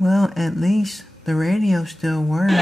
Well, at least the radio still works.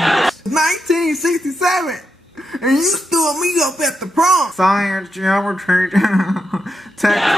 1967, and you stood me up at the prom. Science geometry. Texas.